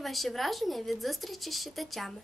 ваші враження від зустрічі з читачами?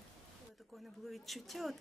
Такого не було відчуття. От,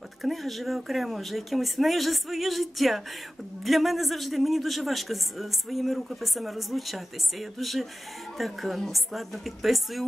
от книга живе окремо вже якимось, в неї вже своє життя. От для мене завжди мені дуже важко з е, своїми рукописами розлучатися. Я дуже так е, ну, складно підписую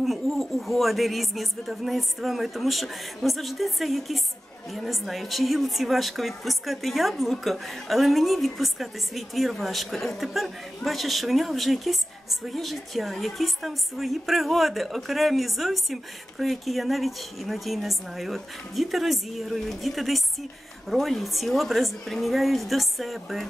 угоди різні з видавництвами, тому що ну, завжди це якісь. Я не знаю, чи гілці важко відпускати яблуко, але мені відпускати свій твір важко. І тепер бачу, що в нього вже якесь своє життя, якісь там свої пригоди, окремі зовсім, про які я навіть іноді й не знаю. От діти розігрують, діти десь ці ролі, ці образи приміряють до себе.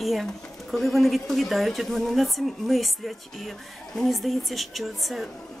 І коли вони відповідають, вони над цим мислять. І мені здається, що це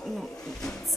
ну,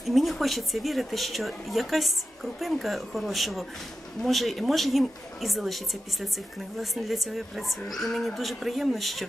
мені хочеться вірити, що якась крупинка хорошого може, може їм і залишиться після цих книг. Власне, для цього я працюю. І мені дуже приємно, що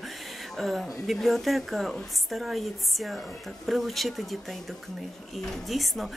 е, бібліотека от, старається так прилучити дітей до книг і дійсно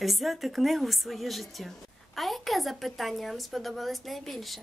взяти книгу в своє життя. А яке запитання вам сподобалось найбільше?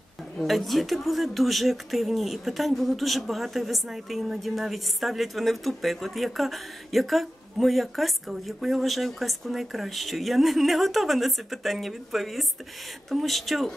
Е, Діти були дуже активні, і питань було дуже багато. Ви знаєте, іноді навіть ставлять вони в тупик. От яка, яка моя казка, от яку я вважаю казку найкращою? Я не, не готова на це питання відповісти, тому що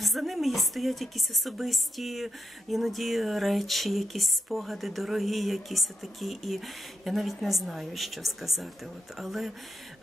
за ними стоять якісь особисті іноді речі, якісь спогади дорогі, якісь отакі. І я навіть не знаю, що сказати. От але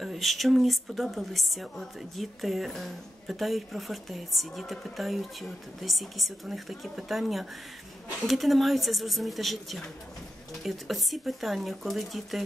е, що мені сподобалося, от діти. е, Питають про фортеці, діти питають, от десь якісь от у них такі питання. Діти намагаються зрозуміти життя. І от, от ці питання, коли діти,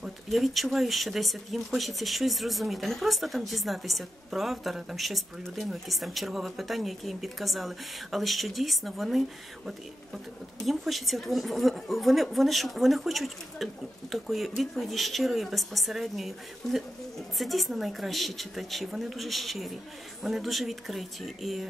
от я відчуваю, що десь от їм хочеться щось зрозуміти, не просто там дізнатися про автора, там щось про людину, якісь там чергове питання, яке їм підказали, але що дійсно вони, от, от, от їм хочеться, от вон- вони, вони, шу- вони хочуть е, такої відповіді щирої, безпосередньої. Вони це дійсно найкращі читачі. Вони дуже щирі, вони дуже відкриті. І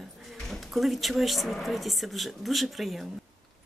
от коли відчуваєш цю відкритість, це дуже дуже приємно.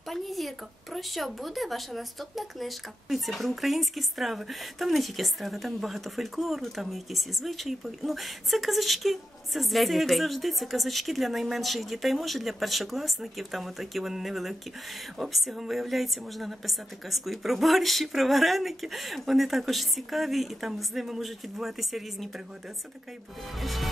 Пані Зірко, про що буде ваша наступна книжка? Це про українські страви. Там не тільки страви, там багато фольклору, там якісь і звичаї. Ну, це казочки. Це, Для це як завжди, це казочки для найменших дітей, може для першокласників, там отакі вони невеликі обсягом. Виявляється, можна написати казку і про борщ, і про вареники. Вони також цікаві, і там з ними можуть відбуватися різні пригоди. Оце така і буде книжка.